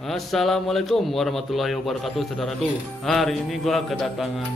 Assalamualaikum warahmatullahi wabarakatuh saudaraku. Hari ini gua kedatangan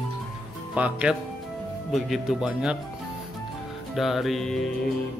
paket begitu banyak dari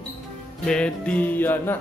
Mediana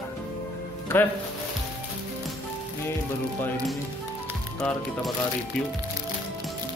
Craft. Ini berupa ini nih. Ntar kita bakal review.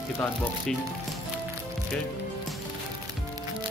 Kita unboxing. Oke.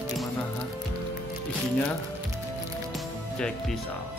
Gimana ha? isinya Check this out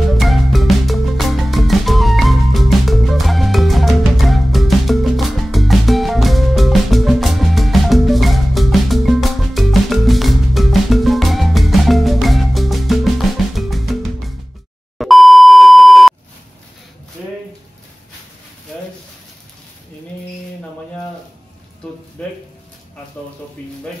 bag atau shopping bag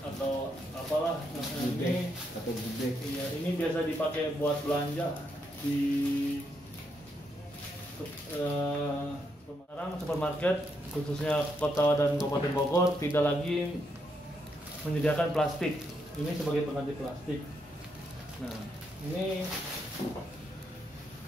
atau apalah namanya ini. atau gudeg Iya, ini biasa dipakai buat belanja di sekarang supermarket khususnya kota dan kabupaten Bogor tidak lagi menyediakan plastik. Ini sebagai pengganti plastik. Nah, ini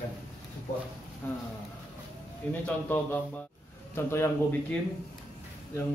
kan support Nah, ini contoh gambar, contoh yang gue bikin, yang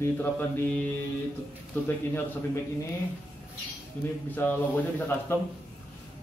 diterapkan di tote bag ini atau shopping bag ini. Ini bisa logonya bisa custom.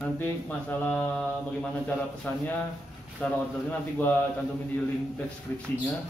Nanti masalah bagaimana cara pesannya, cara ordernya nanti gue cantumin di link deskripsinya.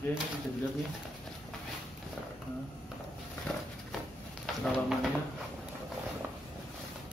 Oke, ini bisa dilihat nih. Nah.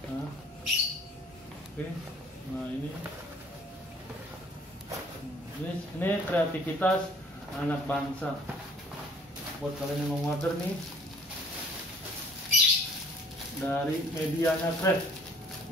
Nah, Oke, nah ini ini, kreativitas anak bangsa. Buat kalian yang mau order nih dari Mediana Craft,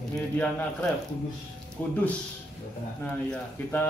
Mediana Craft Kudus, Kudus. Nah ya kita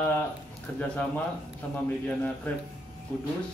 kerjasama sama Mediana Craft Kudus.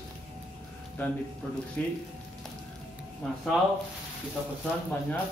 Dan diproduksi massal kita pesan banyak.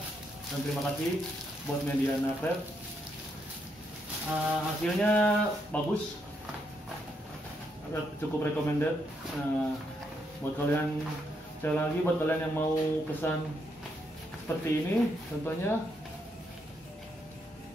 Dan terima kasih buat Mediana Craft Uh, hasilnya bagus cukup recommended. Uh, buat kalian sekali lagi buat kalian yang mau pesan seperti ini contohnya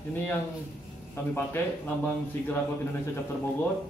ini yang kami pakai lambang Sigra Club Indonesia Chapter Bogor.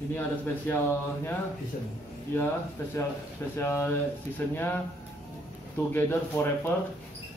Ini ada spesialnya. Season. Ya spesial spesial seasonnya Together Forever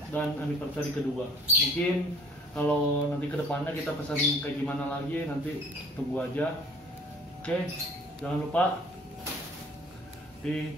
dan anniversary kedua. Mungkin kalau nanti ke depannya kita pesan kayak gimana lagi nanti tunggu aja. Oke jangan lupa di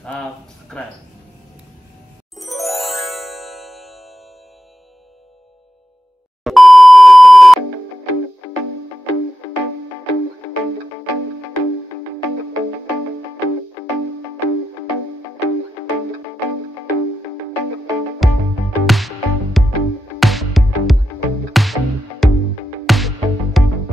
subscribe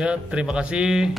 Ya, terima kasih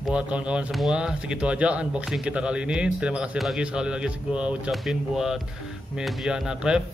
buat kawan-kawan semua. Segitu aja unboxing kita kali ini. Terima kasih lagi sekali lagi gua ucapin buat Mediana Craft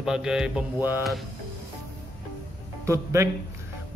sebagai pembuat tote bag,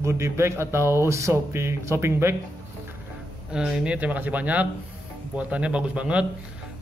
goodie bag atau shopping shopping bag. Eh, ini terima kasih banyak. Buatannya bagus banget,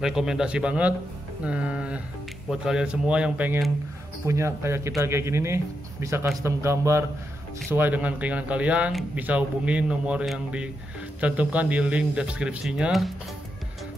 rekomendasi banget. Nah, buat kalian semua yang pengen punya kayak kita kayak gini nih, bisa custom gambar sesuai dengan keinginan kalian, bisa hubungi nomor yang dicantumkan di link deskripsinya.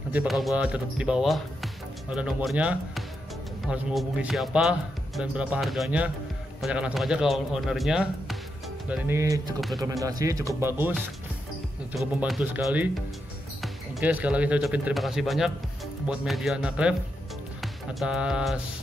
Nanti bakal gua catat di bawah. Ada nomornya. Harus menghubungi siapa dan berapa harganya. Tanyakan langsung aja ke ownernya. Dan ini cukup rekomendasi, cukup bagus, cukup membantu sekali. Oke, sekali lagi saya ucapin terima kasih banyak buat Mediana Craft atas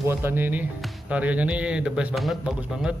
buatannya ini. Karyanya nih the best banget, bagus banget.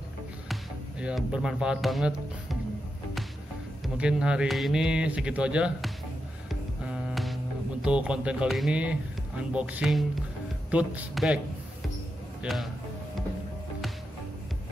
Ya, bermanfaat banget. Mungkin hari ini segitu aja. Eh, untuk konten kali ini unboxing tote bag. Ya.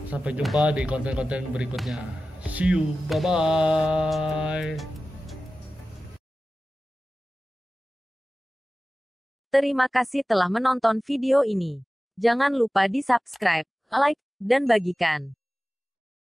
Sampai jumpa di konten-konten berikutnya. See you. Bye bye. Terima kasih telah menonton video ini. Jangan lupa di subscribe, like, dan bagikan.